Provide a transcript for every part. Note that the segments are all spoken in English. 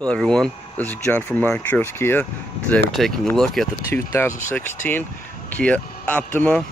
Hello everyone, this is John from Montrose Kia. Today we're taking a look at the 2016 Kia Optima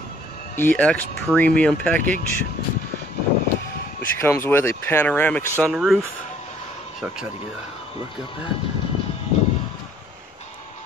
EX Premium Package, which comes with a panoramic sunroof. So I'll try to get a look at that.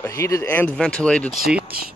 A heated and ventilated seats,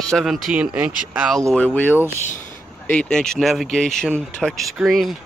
17 inch alloy wheels, 8 inch navigation touchscreen,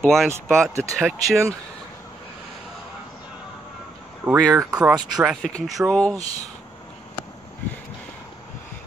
blind spot detection, rear cross traffic controls,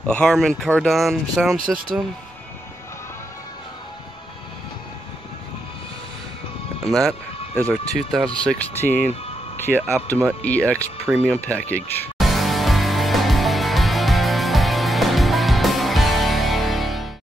a Harman Kardon sound system, and that is our 2016 Kia Optima EX Premium Package.